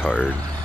tired.